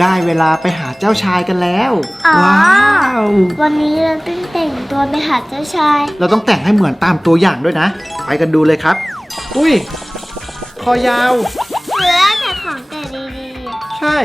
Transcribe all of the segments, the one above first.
ได้เวลาไปหาเจ้าชายกันแล้ว อ๋อ ว้าว วันนี้เราต้องแต่งตัวไปหาเจ้าชาย เราต้องแต่งให้เหมือนตามตัวอย่างด้วยนะ ไปกันดูเลยครับ อุ้ย คอยาวเหลือแต่ของแต่ดีๆอะใช่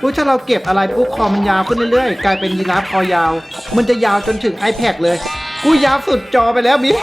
อุ้ยถ้าเราเก็บอะไรปุ๊บคอมันยาวขึ้นเรื่อยๆ กลายเป็นยีราฟคอยาว มันจะยาวจนถึง iPad เลย กูยาวสุดจอไปแล้วบิ๊ก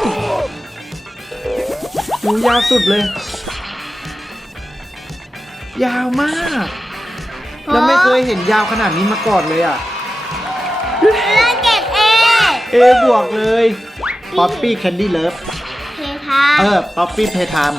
กูยาวสุดเลย ยาวมาก แล้วไม่เคยเห็นยาวขนาดนี้มาก่อนเลยอะเหลือเกตเอเอบวกเลยป๊อปปี้แคนดี้เลิฟเพทาเออป๊อปปี้เพทาม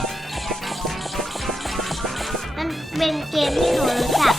มันเป็นเกมที่หนูรู้จัก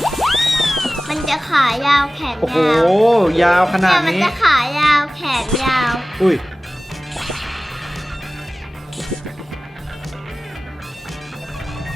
มันจะขายาวแขนโอ้โห ยาวยาวขนาแต่ดมันนี้ จะขายาวแขนยาว อุ้ย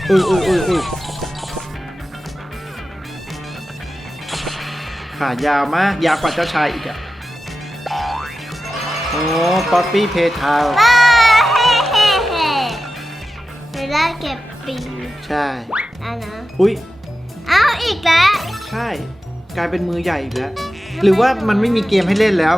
อุ้ยอุ้ยอุ้ยอุ้ย ขายาวมาก ยาวกว่าเจ้าชายอีกอะโอ้ป๊อปปี้เพทาวว้าเฮ้เฮ้เฮ้เวลาเก็บปีใช่อะนะอุ้ยเอาอีกแล้ว ใช่ กลายเป็นมือใหญ่อีกแล้ว หรือว่ามันไม่มีเกมให้เล่นแล้ว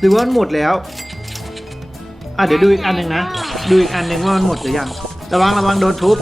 หรือว่ามันหมดแล้วอะเดี๋ยวดูอีกอันหนึ่งนะ ดูอีกอันหนึ่งว่ามันหมดหรือยัง ระวังระวังโดนทุบ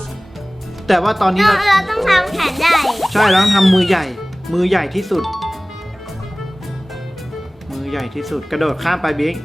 แต่ว่าตอนนี้เราเราเราต้องทำแขนใหญ่ ใช่เราต้องทำมือใหญ่ มือใหญ่ที่สุด มือใหญ่ที่สุด กระโดดข้ามไปบิ๊ก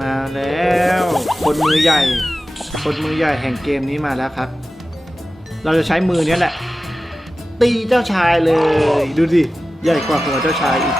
มาแล้ว คนมือใหญ่ คนมือใหญ่แห่งเกมนี้มาแล้วครับ เราจะใช้มือเนี้ยแหละ ตีเจ้าชายเลย ดูดิ ใหญ่กว่าหัวเจ้าชายอีก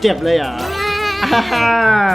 เจ็บเลยอะ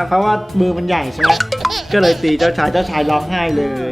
เพราะว่ามือมันใหญ่ใช่ไหมก็เลยตีเจ้าชายเจ้าชายร้องไห้เลย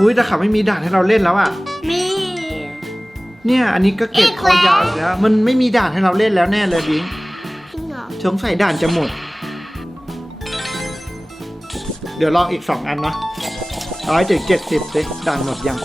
อุ้ยแต่เขาไม่มีด่านให้เราเล่นแล้วอะ มี เนี่ย อันนี้ก็เก็บอีกคอยาวอีกแล้ว มันไม่มีด่านให้เราเล่นแล้วแน่เลยบิงจริงเหรอสงสัยด่านจะหมด เดี๋ยวลองอีกสองอันเนาะร้อยถึงเจ็ดสิบสิด่านหมดยัง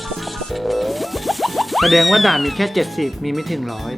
แสดงว่าด่านมีแค่เจ็ดสิบมีไม่ถึงร้อย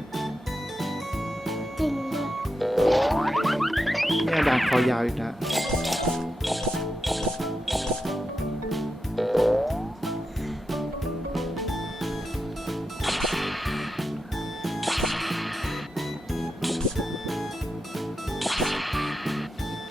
เนี่ยด่านคอยาวอีกแล้ว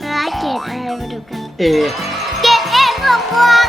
แล้วเกตอะไรมาดูกัน เอเกตเอ็บวกบวก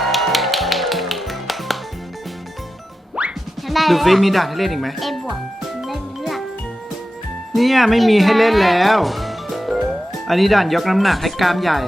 ฉันได้ดูซิแล้วมีด่านให้เล่นอีกไหมเอบวกฉันได้เลือก เนี่ยไม่มีให้เล่นแล้ว อันนี้ด่านยกน้ำหนักให้กล้ามใหญ่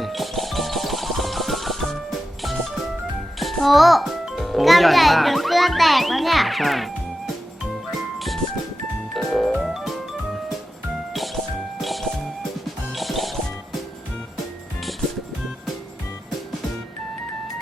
โหโอ้กล้ามใหญ่ใหญ่มากจนเสื้อแตกแล้วเนี่ย ใช่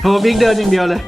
โหบิ๊กเดินอย่างเดียวเลย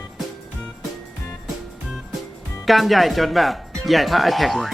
กล้ามใหญ่จนแบบ ใหญ่เท่า iPad เลย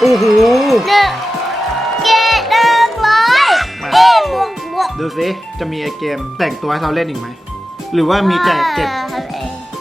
โอ้โหหนึ่ ดูสิจะมีไอเกมแต่งตัวให้เราเล่นอีกไหม หรือว่ามีแต่เก็บอ่าเอ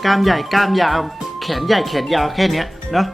กล้ามใหญ่กล้ามยาว แขนใหญ่แขนยาวแค่เนี้ยเนาะ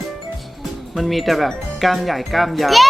มันมีแต่แบบกล้ามใหญ่กล้ามยาวเย้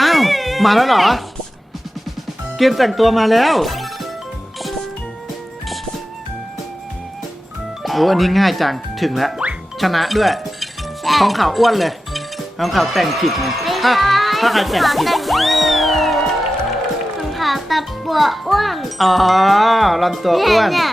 อ้าวมาแล้วเหรอ เกมแต่งตัวมาแล้วโอ้อันนี้ง่ายจังถึงแล้วชนะด้วยของขาวอ้วนเลยของขาวแต่งผิดไงไม่ถ้าได้ถ้าใครแต่งผิดของขาว ตัดปัวอ้วน อ๋อลำตัวอ้วน เนี่ย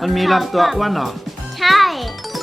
มันมีลำตัวอ้วนเหรอ ใช่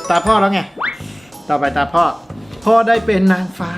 ตาพ่อแล้วไง ต่อไปตาพ่อ พ่อได้เป็นนางฟ้า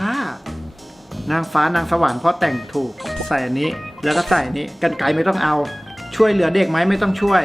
นางฟ้านางสวรรค์พ่อแต่งถูก ใส่อันนี้ แล้วก็ใส่อันนี้ กันไกลไม่ต้องเอา ช่วยเหลือเด็กไหมไม่ต้องช่วย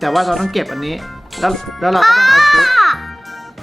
แต่ว่าเราต้องเก็บอันนี้ แล้วแล้วเราก็ต้องเอาชุดพ่อ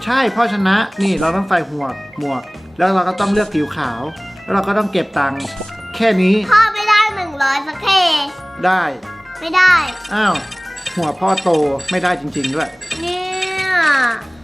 ใช่พ่อชนะ นี่เราต้องใส่หัวกหมวก แล้วเราก็ต้องเลือกผิวขาว แล้วเราก็ต้องเก็บตังค์ แค่นี้ พ่อไม่ได้หนึ่ง ร้อยสักเทได้ ไม่ได้ อ้าว หัวพ่อโตไม่ได้จริง ๆ ด้วย เนี่ย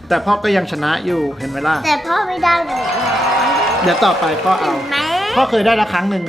แต่พ่อก็ยังชนะอยู่เห็นไหมล่ะ แต่พ่อไม่ได้หนึ่งร้อยเดี๋ยวต่อไปพ่อเห็เอา นไหมพ่อเคยได้ละครั้งหนึ่ง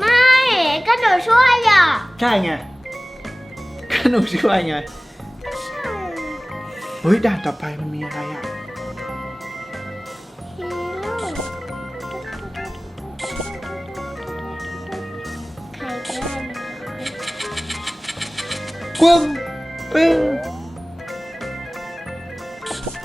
ไม่ ก็หนูช่วยอะใช่ไงก็หนูช่วยไง เฮ้ยด่านต่อไปมันมีอะไรอะ ปึ้งปึ้ง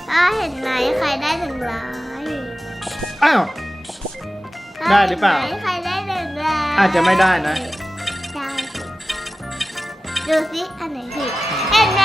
ถ้าเห็นไหมใครได้หนึ่งร้อยอ้าว ได้หรือเปล่าถ้ห็นไมใครได้หนึ่งร้อยอาจจะไม่ได้นะ ได้ดูสิอันไหนผิดเห็นไหม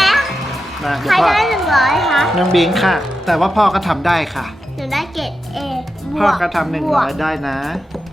มาใคเดี๋ยวพ่อรได้หนึ่งร้อยคะน้องบิงค่ะ แต่ว่าพ่อก็ทำได้ค่ะ หนูได้เกรดเอบพ่อวกก็ทำหนึ่งบวร้กอยได้นะ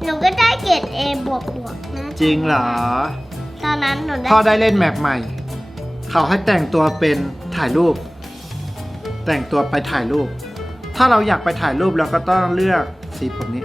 หนูก็ได้เกรดเอบวกบวกนะจริงเหรอ ตอนนั้นหนูได้พ่อได้เล่นแมปใหม่ เขาให้แต่งตัวเป็นถ่ายรูป แต่งตัวไปถ่ายรูป ถ้าเราอยากไปถ่ายรูปเราก็ต้องเลือกสีผมนี้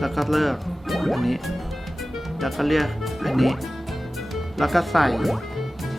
แล้วก็เลือกอันนี้ แล้วก็เลือกอันนี้ แล้วก็ใส่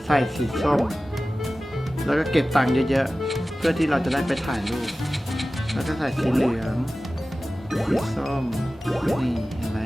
ใส่สีส้ม แล้วก็เก็บตังค์เยอะๆ เพื่อที่เราจะได้ไปถ่ายรูป แล้วก็ใส่สีเหลืองสีส้มนี่เห็นไหม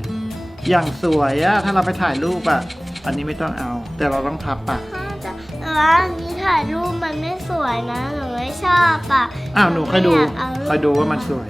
อย่างสวยอะถ้าเราไปถ่ายรูปอะอันนี้ไม่ต้องเอา แต่เราต้องทับปาก จะแต่ว่าอันนี้ถ่ายรูปมันไม่สวยนะหนูไม่ชอบอะอ้าวหนูค่อยดูไม่ากเอารูปค่อยดูว่ามันสวย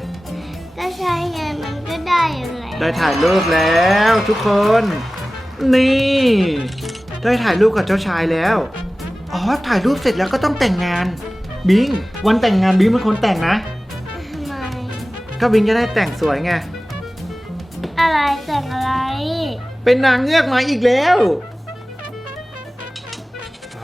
ก็ใช่ไงมันก็ได้อยู่แล้วได้ถ่ายรูปแล้วทุกคน นี่ ได้ถ่ายรูปกับเจ้าชายแล้ว อ๋อถ่ายรูปเสร็จแล้วก็ต้องแต่งงาน บิงวันแต่งงานบิงเป็นคนแต่งนะ ทำไมก็บิงจะได้แต่งสวยไง อะไรแต่งอะไร เป็นนางเงือกมาอีกแล้ว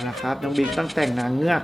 เอาละครับน้องบิงต้องแต่งนางเงือก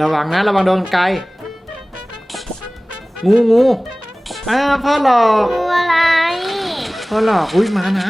ระวังนะระวังโดนไกล งูงูอ้าพ่อหลอกงูอะไร พ่อหลอกอุ้ยม้าน้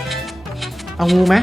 ำเอางูไหม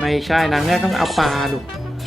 ไม่ใช่นางเงือกต้องเอาปลาลูก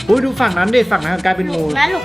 อุ้ยดูฝั่งนั้นดิฝั่งนั้นกลายเป็นงูนะลูก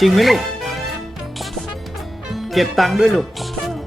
จริงไหมลูก เก็บตังค์ด้วยลูก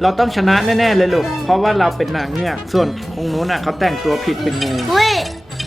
เราต้องชนะแน่ๆเลยลูก เพราะว่าเราเป็นนางเงือก ส่วนคงนู้นน่ะเขาแต่งตัวผิดเป็นงู อุ้ย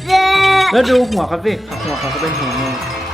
เด้แล้วดูหัวเขาสิหัวเขาก็เป็นหัวงู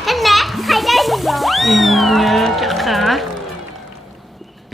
เห็นไหมใครได้หนึ่งร้อยอีเงี้ยจ้ะคะ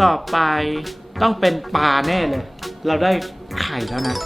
ต่อไปต้องเป็นปลาแน่เลย เราได้ไข่แล้วนะ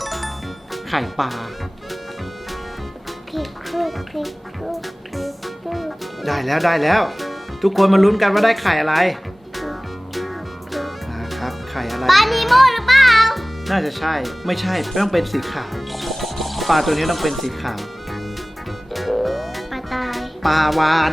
ไข่ปลา คลิกคลุกคลิกคลุกคลิกคลุกได้แล้วได้แล้ว ทุกคนมาลุ้นกันว่าได้ไข่อะไรนะครับ ไข่อะไร ปลานีโมหรือเปล่า น่าจะใช่ ไม่ใช่ต้องเป็นสีขาว ปลาตัวนี้ต้องเป็นสีขาว ปลาตาย ปลาวาน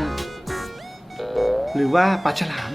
หรือว่าปลาฉลาม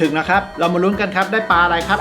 ถึงนะครับ เรามาลุ้นกันครับ ได้ปลาอะไรครับ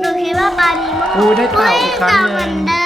หนูคิดว่าปลานีโมโอ้ยได้เต่าอีกครั้งหเต่าเหมืนึ่องนเดิมใช่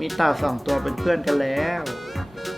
มีเต่าสองตัวเป็นเพื่อนกันแล้ว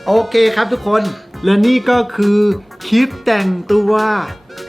โอเคครับทุกคน และนี่ก็คือคลิปแต่งตัว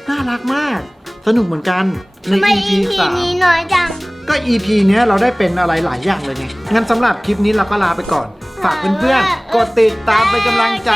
น่ารักมาก สนุกเหมือนกันใน ทำไม EP EP สาม นี้น้อยจัง ก็ EP เนี้ยเราได้เป็นอะไรหลายอย่างเลยไง งั้นสำหรับคลิปนี้เราก็ลาไปก่อน ฝากเพื่อนๆ กดติดตามเป็นกำลังใจ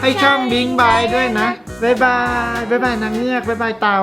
ให้ช่องบิงบายด้วยนะ บ๊ายบาย บ๊ายบายนางเงือก บ๊ายบายเต่า